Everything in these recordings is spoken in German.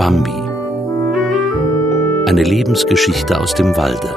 Bambi. Eine Lebensgeschichte aus dem Walde.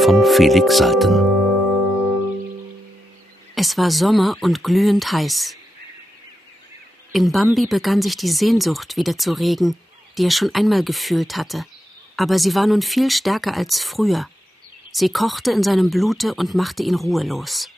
Von Felix Salten. Es war Sommer und glühend heiß. In Bambi begann sich die Sehnsucht wieder zu regen, die er schon einmal gefühlt hatte. Aber sie war nun viel stärker als früher. Sie kochte in seinem Blute und machte ihn ruhelos.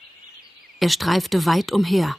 Er streifte weit umher.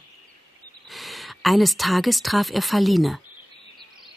Eines Tages traf er Faline.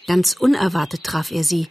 Ganz unerwartet traf er sie,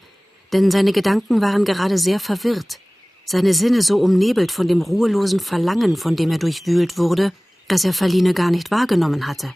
denn seine Gedanken waren gerade sehr verwirrt, seine Sinne so umnebelt von dem ruhelosen Verlangen, von dem er durchwühlt wurde, dass er Faline gar nicht wahrgenommen hatte.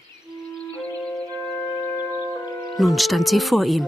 Nun stand sie vor ihm.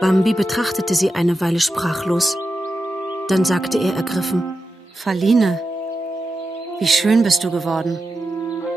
Bambi betrachtete sie eine Weile sprachlos. Dann sagte er ergriffen, Faline, wie schön bist du geworden.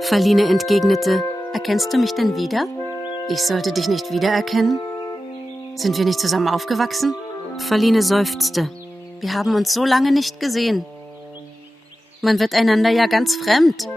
Faline entgegnete, Erkennst du mich denn wieder? Ich sollte dich nicht wiedererkennen? Sind wir nicht zusammen aufgewachsen? Faline seufzte. Wir haben uns so lange nicht gesehen. Man wird einander ja ganz fremd.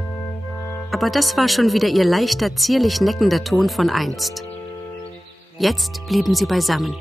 Aber das war schon wieder ihr leichter, zierlich neckender Ton von einst. Jetzt blieben sie beisammen.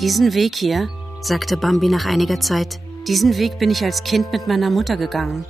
Diesen Weg hier, sagte Bambi nach einiger Zeit, diesen Weg bin ich als Kind mit meiner Mutter gegangen.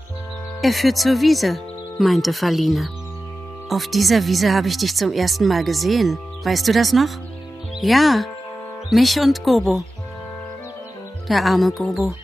Er führt zur Wiese, meinte Faline. Auf dieser Wiese habe ich dich zum ersten Mal gesehen. Weißt du das noch? Ja, mich und Gobo. Der arme Gobo.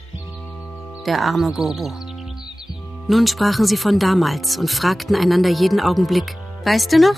Der arme Gobo. Nun sprachen sie von damals und fragten einander jeden Augenblick. Weißt du noch?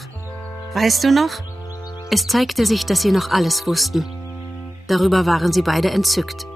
Weißt du noch? Es zeigte sich, dass sie noch alles wussten. Darüber waren sie beide entzückt.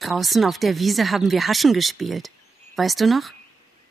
Draußen auf der Wiese haben wir Haschen gespielt. Weißt du noch?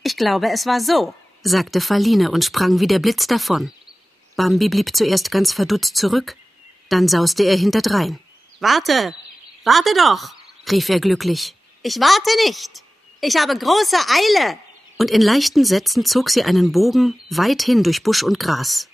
Ich glaube, es war so sagte Faline und sprang wie der Blitz davon. Bambi blieb zuerst ganz verdutzt zurück, dann sauste er hinterdrein. Warte, warte doch, rief er glücklich. Ich warte nicht. Ich habe große Eile. Und in leichten Sätzen zog sie einen Bogen weit hin durch Busch und Gras.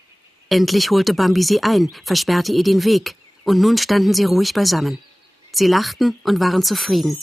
Endlich holte Bambi sie ein, versperrte ihr den Weg, und nun standen sie ruhig beisammen. Sie lachten und waren zufrieden.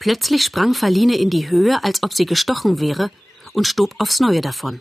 Plötzlich sprang Faline in die Höhe, als ob sie gestochen wäre, und stob aufs Neue davon.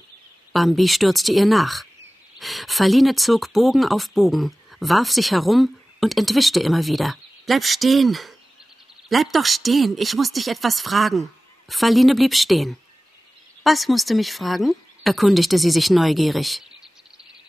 Bambi stürzte ihr nach. Faline zog Bogen auf Bogen, warf sich herum und entwischte immer wieder. Bleib stehen. Bleib doch stehen, ich muss dich etwas fragen. Faline blieb stehen. Was musst du mich fragen? erkundigte sie sich neugierig.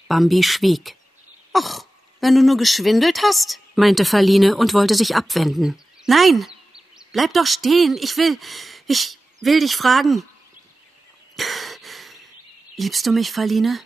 Bambi schwieg. Ach, wenn du nur geschwindelt hast, meinte Faline und wollte sich abwenden. Nein, Bleib doch stehen. Ich will, ich will dich fragen. Liebst du mich, Faline?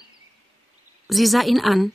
Sie sah ihn an,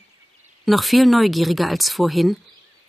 noch viel neugieriger als vorhin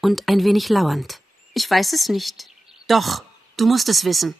und ein wenig lauernd. Ich weiß es nicht. Doch, du musst es wissen.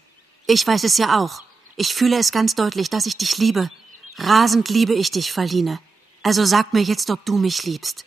Ich weiß es ja auch. Ich fühle es ganz deutlich, dass ich dich liebe. Rasend liebe ich dich, Faline. Also sag mir jetzt, ob du mich liebst.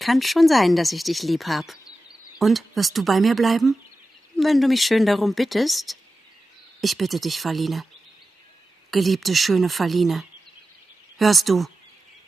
Kann schon sein, dass ich dich lieb hab. Und wirst du bei mir bleiben? Wenn du mich schön darum bittest. Ich bitte dich, Faline. Geliebte, schöne Faline. Hörst du,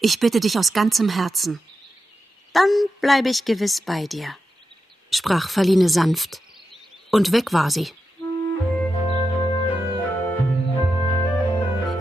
ich bitte dich aus ganzem Herzen. Dann bleibe ich gewiss bei dir, sprach Faline sanft. Und weg war sie.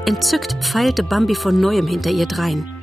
Entzückt pfeilte Bambi von neuem hinter ihr drein.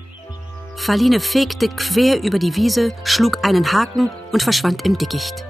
Faline fegte quer über die Wiese, schlug einen Haken und verschwand im Dickicht.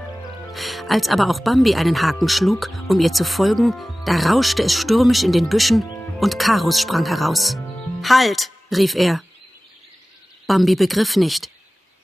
Als aber auch Bambi einen Haken schlug, um ihr zu folgen, da rauschte es stürmisch in den Büschen und Karus sprang heraus. Halt! rief er. Bambi begriff nicht.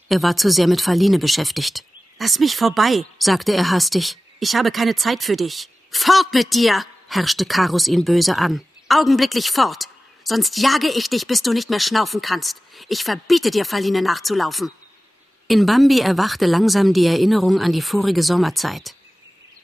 Er war zu sehr mit Faline beschäftigt. Lass mich vorbei, sagte er hastig. Ich habe keine Zeit für dich. Fort mit dir! herrschte Karus ihn böse an. Augenblicklich fort, sonst jage ich dich, bis du nicht mehr schnaufen kannst. Ich verbiete dir, Faline nachzulaufen. In Bambi erwachte langsam die Erinnerung an die vorige Sommerzeit,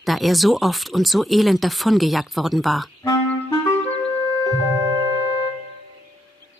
da er so oft und so elend davongejagt worden war.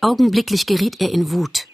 Augenblicklich geriet er in Wut.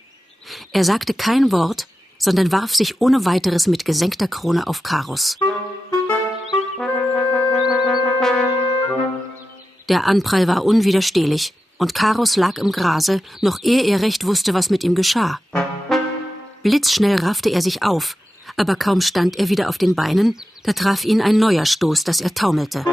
Er sagte kein Wort, sondern warf sich ohne weiteres mit gesenkter Krone auf Karus. Der Anprall war unwiderstehlich, und Karus lag im Grase, noch ehe er recht wusste, was mit ihm geschah. Blitzschnell raffte er sich auf, aber kaum stand er wieder auf den Beinen, da traf ihn ein neuer Stoß, dass er taumelte.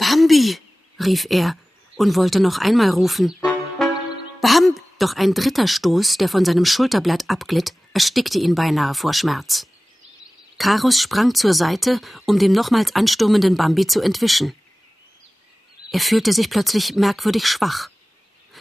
Bambi! rief er und wollte noch einmal rufen, Bam! Doch ein dritter Stoß, der von seinem Schulterblatt abglitt, erstickte ihn beinahe vor Schmerz. Karus sprang zur Seite, um dem nochmals anstürmenden Bambi zu entwischen. Er fühlte sich plötzlich merkwürdig schwach.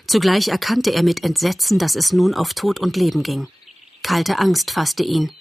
Zugleich erkannte er mit Entsetzen, dass es nun auf Tod und Leben ging. Kalte Angst fasste ihn.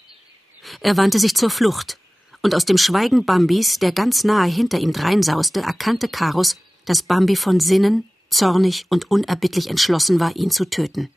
Er wandte sich zur Flucht, und aus dem Schweigen Bambis, der ganz nahe hinter ihm dreinsauste, erkannte Karus, dass Bambi von Sinnen, zornig und unerbittlich entschlossen war, ihn zu töten.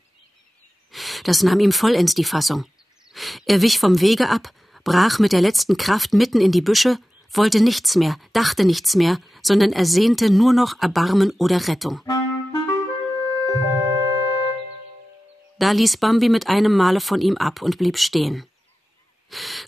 Das nahm ihm vollends die Fassung. Er wich vom Wege ab, brach mit der letzten Kraft mitten in die Büsche, wollte nichts mehr, dachte nichts mehr, sondern ersehnte nur noch Erbarmen oder Rettung. Da ließ Bambi mit einem Male von ihm ab und blieb stehen.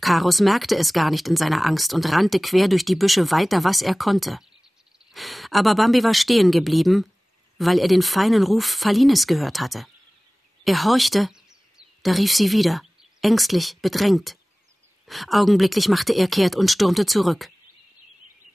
Karus merkte es gar nicht in seiner Angst und rannte quer durch die Büsche weiter, was er konnte. Aber Bambi war stehen geblieben, weil er den feinen Ruf Falines gehört hatte. Er horchte, da rief sie wieder, ängstlich, bedrängt. Augenblicklich machte er kehrt und stürmte zurück.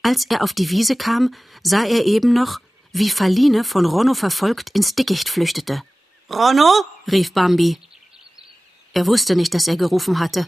Als er auf die Wiese kam, sah er eben noch, wie Faline von Ronno verfolgt ins Dickicht flüchtete. Ronno? rief Bambi. Er wusste nicht, dass er gerufen hatte.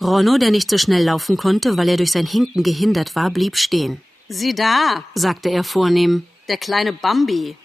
Ronno, der nicht so schnell laufen konnte, weil er durch sein Hinken gehindert war, blieb stehen. Sieh da, sagte er vornehm. Der kleine Bambi.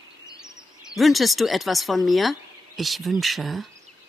Wünschest du etwas von mir? Ich wünsche,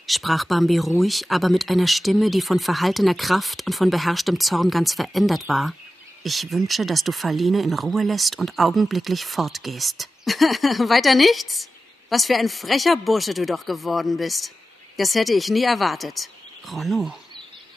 sprach Bambi ruhig, aber mit einer Stimme, die von verhaltener Kraft und von beherrschtem Zorn ganz verändert war. Ich wünsche, dass du Faline in Ruhe lässt und augenblicklich fortgehst. Weiter nichts? Was für ein frecher Bursche du doch geworden bist. Das hätte ich nie erwartet. Ronno,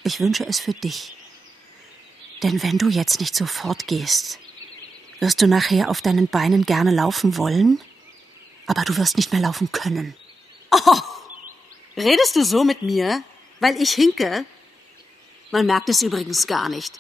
ich wünsche es für dich. Denn wenn du jetzt nicht sofort gehst, wirst du nachher auf deinen Beinen gerne laufen wollen, aber du wirst nicht mehr laufen können. Oh, redest du so mit mir, weil ich hinke? Man merkt es übrigens gar nicht.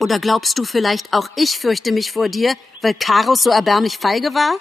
Oder glaubst du vielleicht auch ich fürchte mich vor dir, weil Karus so erbärmlich feige war?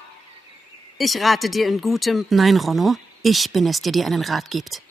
Ich rate dir in gutem. Nein, Ronno, ich bin es, der dir einen Rat gibt.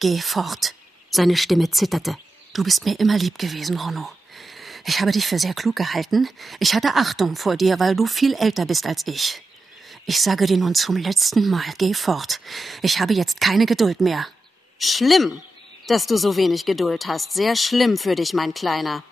Geh fort. Seine Stimme zitterte. Du bist mir immer lieb gewesen, Ronno. Ich habe dich für sehr klug gehalten. Ich hatte Achtung vor dir, weil du viel älter bist als ich. Ich sage dir nun zum letzten Mal, geh fort. Ich habe jetzt keine Geduld mehr. Schlimm, dass du so wenig Geduld hast. Sehr schlimm für dich, mein Kleiner.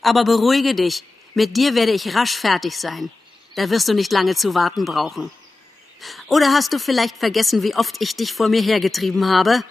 Aber beruhige dich. Mit dir werde ich rasch fertig sein. Da wirst du nicht lange zu warten brauchen. Oder hast du vielleicht vergessen, wie oft ich dich vor mir hergetrieben habe?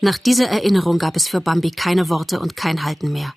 Nach dieser Erinnerung gab es für Bambi keine Worte und kein Halten mehr.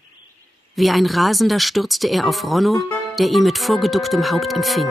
Wie ein Rasender stürzte er auf Ronno, der ihn mit vorgeducktem Haupt empfing.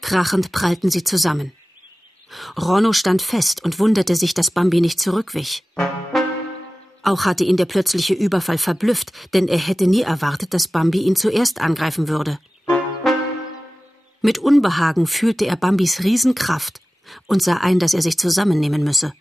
Krachend prallten sie zusammen. Ronno stand fest und wunderte sich, dass Bambi nicht zurückwich. Auch hatte ihn der plötzliche Überfall verblüfft, denn er hätte nie erwartet, dass Bambi ihn zuerst angreifen würde. Mit Unbehagen fühlte er Bambis Riesenkraft und sah ein, dass er sich zusammennehmen müsse.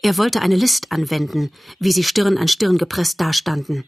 Er wollte eine List anwenden, wie sie Stirn an Stirn gepresst dastanden.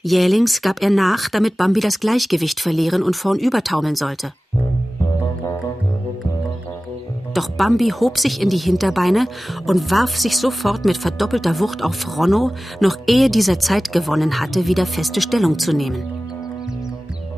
Jählings gab er nach, damit Bambi das Gleichgewicht verlieren und vornübertaumeln sollte. Doch Bambi hob sich in die Hinterbeine und warf sich sofort mit verdoppelter Wucht auf Ronno, noch ehe dieser Zeit gewonnen hatte, wieder feste Stellung zu nehmen.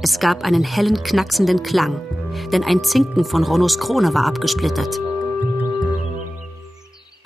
Es gab einen hellen, knacksenden Klang, denn ein Zinken von Ronnos Krone war abgesplittert.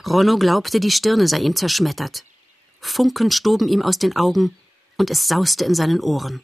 Ronno glaubte, die Stirne sei ihm zerschmettert. Funken stoben ihm aus den Augen und es sauste in seinen Ohren.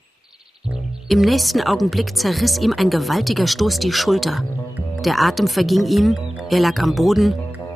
Im nächsten Augenblick zerriss ihm ein gewaltiger Stoß die Schulter. Der Atem verging ihm, er lag am Boden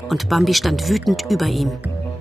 und Bambi stand wütend über ihm.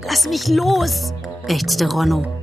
Lass mich los! ächzte Ronno.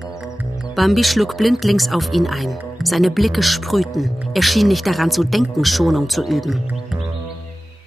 Bambi schlug blindlings auf ihn ein. Seine Blicke sprühten. Er schien nicht daran zu denken, Schonung zu üben.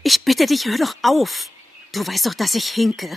Ich bitte dich, hör doch auf. Du weißt doch, dass ich hinke.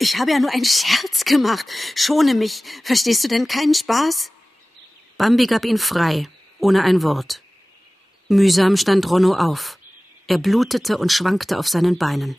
Ich habe ja nur einen Scherz gemacht. Schone mich. Verstehst du denn keinen Spaß? Bambi gab ihn frei, ohne ein Wort. Mühsam stand Ronno auf. Er blutete und schwankte auf seinen Beinen.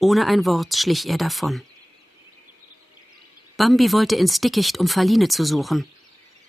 Ohne ein Wort schlich er davon. Bambi wollte ins Dickicht, um Faline zu suchen.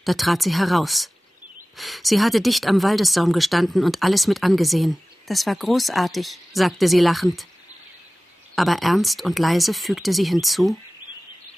Da trat sie heraus. Sie hatte dicht am Waldessaum gestanden und alles mit angesehen. Das war großartig, sagte sie lachend aber ernst und leise fügte sie hinzu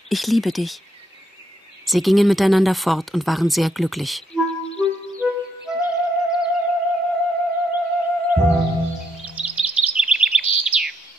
Ich liebe dich. Sie gingen miteinander fort und waren sehr glücklich.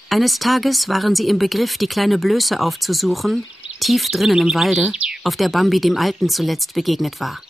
Eines Tages waren sie im Begriff, die kleine Blöße aufzusuchen, tief drinnen im Walde, auf der Bambi dem Alten zuletzt begegnet war.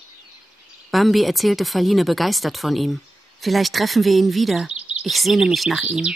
Bambi erzählte Faline begeistert von ihm. Vielleicht treffen wir ihn wieder. Ich sehne mich nach ihm.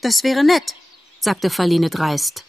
Das wäre nett, sagte Faline dreist.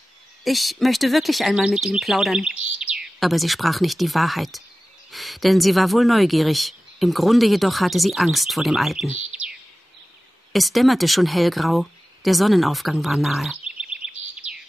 Ich möchte wirklich einmal mit ihm plaudern. Aber sie sprach nicht die Wahrheit. Denn sie war wohl neugierig, im Grunde jedoch hatte sie Angst vor dem Alten. Es dämmerte schon hellgrau, der Sonnenaufgang war nahe.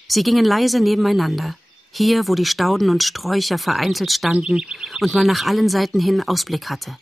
Sie gingen leise nebeneinander, hier, wo die Stauden und Sträucher vereinzelt standen und man nach allen Seiten hin Ausblick hatte.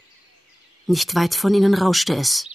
Nicht weit von ihnen rauschte es.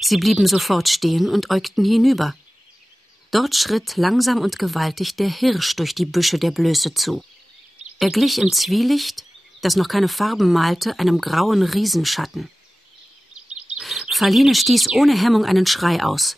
Sie blieben sofort stehen und äugten hinüber. Dort schritt langsam und gewaltig der Hirsch durch die Büsche der Blöße zu. Er glich im Zwielicht, das noch keine Farben malte, einem grauen Riesenschatten. Faline stieß ohne Hemmung einen Schrei aus.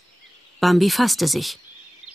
Bambi fasste sich.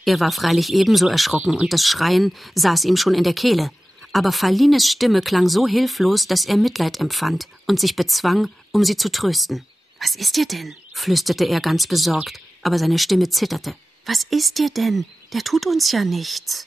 Er war freilich ebenso erschrocken und das Schreien saß ihm schon in der Kehle. Aber Falines Stimme klang so hilflos, dass er Mitleid empfand und sich bezwang, um sie zu trösten. Was ist dir denn? flüsterte er ganz besorgt, aber seine Stimme zitterte. Was ist dir denn? Der tut uns ja nichts.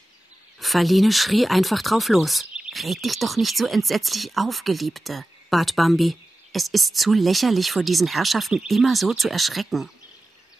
Faline schrie einfach drauf los. Reg dich doch nicht so entsetzlich auf, Geliebte, bat Bambi. Es ist zu lächerlich, vor diesen Herrschaften immer so zu erschrecken.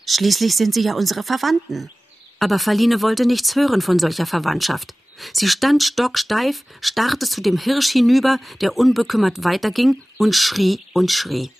Schließlich sind sie ja unsere Verwandten. Aber Faline wollte nichts hören von solcher Verwandtschaft. Sie stand stocksteif, starrte zu dem Hirsch hinüber, der unbekümmert weiterging, und schrie und schrie.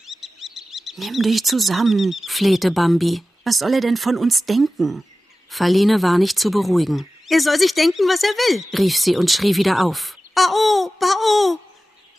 Nimm dich zusammen, flehte Bambi. Was soll er denn von uns denken? Faline war nicht zu beruhigen. Er soll sich denken, was er will, rief sie und schrie wieder auf. Bao, Bao!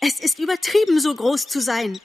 Es ist übertrieben, so groß zu sein.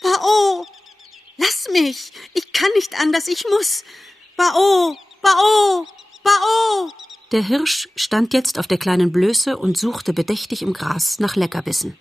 Bao! Lass mich! Ich kann nicht anders, ich muss! Bao! Bao! Bao! Der Hirsch stand jetzt auf der kleinen Blöße und suchte bedächtig im Gras nach Leckerbissen.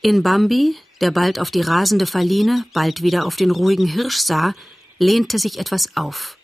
In Bambi, der bald auf die rasende Faline, bald wieder auf den ruhigen Hirsch sah, lehnte sich etwas auf.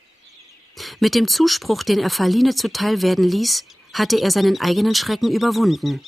Mit dem Zuspruch, den er Faline zuteil werden ließ, hatte er seinen eigenen Schrecken überwunden.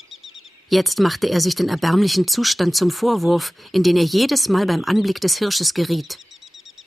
Jetzt machte er sich den erbärmlichen Zustand zum Vorwurf, in den er jedes Mal beim Anblick des Hirsches geriet.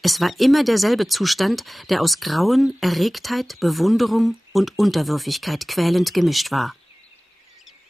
Es war immer derselbe Zustand, der aus Grauen, Erregtheit, Bewunderung und Unterwürfigkeit quälend gemischt war.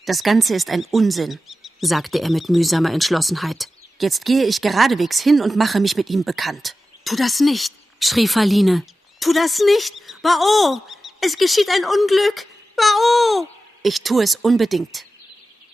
Das Ganze ist ein Unsinn, sagte er mit mühsamer Entschlossenheit. Jetzt gehe ich geradewegs hin und mache mich mit ihm bekannt. Tu das nicht, schrie Faline. Tu das nicht, Bao! Es geschieht ein Unglück! Bao! Ich tue es unbedingt.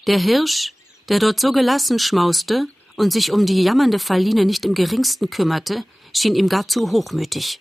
Der Hirsch, der dort so gelassen schmauste und sich um die jammernde Faline nicht im geringsten kümmerte, schien ihm gar zu hochmütig.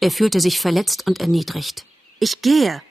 Er fühlte sich verletzt und erniedrigt. Ich gehe.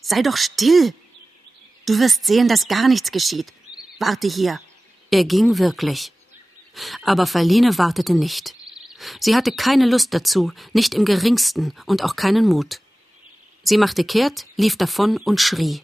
Sei doch still. Du wirst sehen, dass gar nichts geschieht. Warte hier. Er ging wirklich. Aber Faline wartete nicht. Sie hatte keine Lust dazu, nicht im geringsten und auch keinen Mut. Sie machte kehrt, lief davon und schrie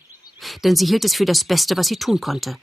denn sie hielt es für das Beste, was sie tun konnte.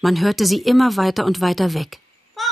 Man hörte sie immer weiter und weiter weg. Bao!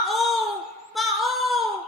Bao!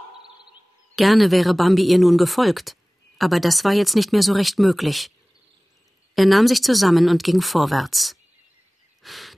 Gerne wäre Bambi ihr nun gefolgt, aber das war jetzt nicht mehr so recht möglich. Er nahm sich zusammen und ging vorwärts.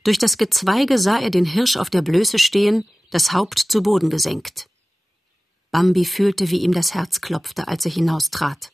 Durch das Gezweige sah er den Hirsch auf der Blöße stehen, das Haupt zu Boden gesenkt. Bambi fühlte, wie ihm das Herz klopfte, als er hinaustrat.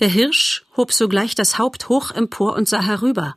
Der Hirsch hob sogleich das Haupt hoch empor und sah herüber.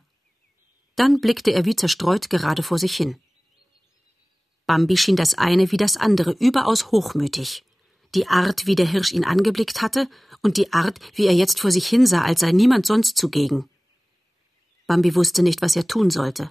Dann blickte er wie zerstreut gerade vor sich hin. Bambi schien das eine wie das andere überaus hochmütig. Die Art, wie der Hirsch ihn angeblickt hatte, und die Art, wie er jetzt vor sich hinsah, als sei niemand sonst zugegen. Bambi wusste nicht, was er tun sollte.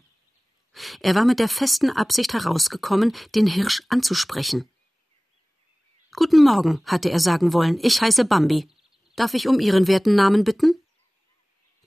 Er war mit der festen Absicht herausgekommen, den Hirsch anzusprechen. Guten Morgen, hatte er sagen wollen, ich heiße Bambi. Darf ich um Ihren werten Namen bitten?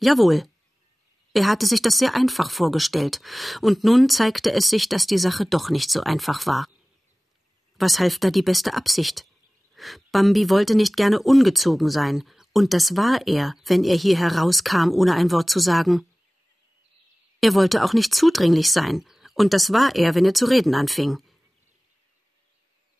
Jawohl. Er hatte sich das sehr einfach vorgestellt, und nun zeigte es sich, dass die Sache doch nicht so einfach war. Was half da die beste Absicht? Bambi wollte nicht gerne ungezogen sein, und das war er, wenn er hier herauskam, ohne ein Wort zu sagen. Er wollte auch nicht zudringlich sein, und das war er, wenn er zu reden anfing.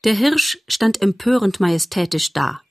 Der Hirsch stand empörend majestätisch da.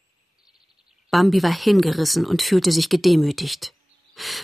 Bambi war hingerissen und fühlte sich gedemütigt.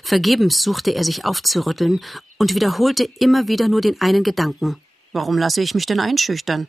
Vergebens suchte er sich aufzurütteln und wiederholte immer wieder nur den einen Gedanken. Warum lasse ich mich denn einschüchtern?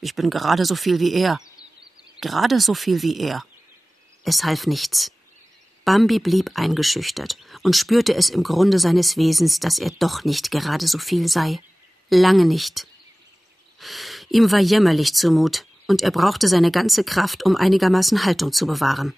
Ich bin gerade so viel wie er. Gerade so viel wie er. Es half nichts. Bambi blieb eingeschüchtert und spürte es im Grunde seines Wesens, dass er doch nicht gerade so viel sei. Lange nicht. Ihm war jämmerlich zumut, und er brauchte seine ganze Kraft, um einigermaßen Haltung zu bewahren.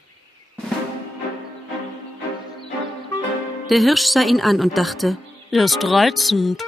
Der Hirsch sah ihn an und dachte, er ist reizend.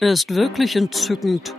Er ist wirklich entzückend.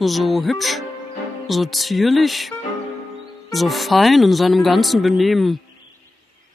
So hübsch, so zierlich, so fein in seinem ganzen Benehmen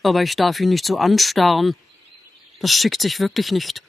aber ich darf ihn nicht so anstarren. Das schickt sich wirklich nicht.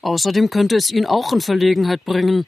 Außerdem könnte es ihn auch in Verlegenheit bringen.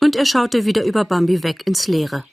Und er schaute wieder über Bambi weg ins Leere.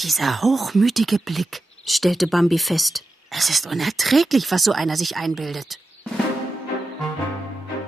Dieser hochmütige Blick, stellte Bambi fest. Es ist unerträglich, was so einer sich einbildet.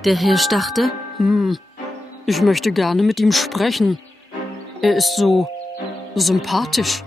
Der Hirsch dachte, hm, ich möchte gerne mit ihm sprechen. Er ist so sympathisch.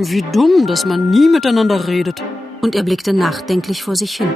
Wie dumm, dass man nie miteinander redet und er blickte nachdenklich vor sich hin.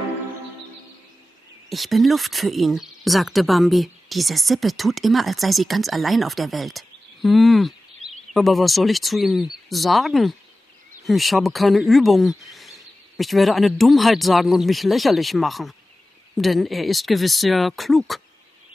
Ich bin Luft für ihn, sagte Bambi. Diese Sippe tut immer, als sei sie ganz allein auf der Welt. Hm, aber was soll ich zu ihm sagen? Ich habe keine Übung. Ich werde eine Dummheit sagen und mich lächerlich machen. Denn er ist gewiss sehr klug.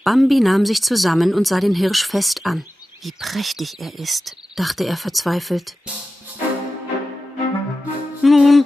Bambi nahm sich zusammen und sah den Hirsch fest an. Wie prächtig er ist, dachte er verzweifelt. Nun,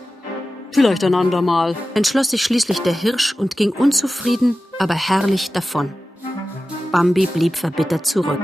Vielleicht ein andermal, entschloss sich schließlich der Hirsch und ging unzufrieden, aber herrlich davon. Bambi blieb verbittert zurück.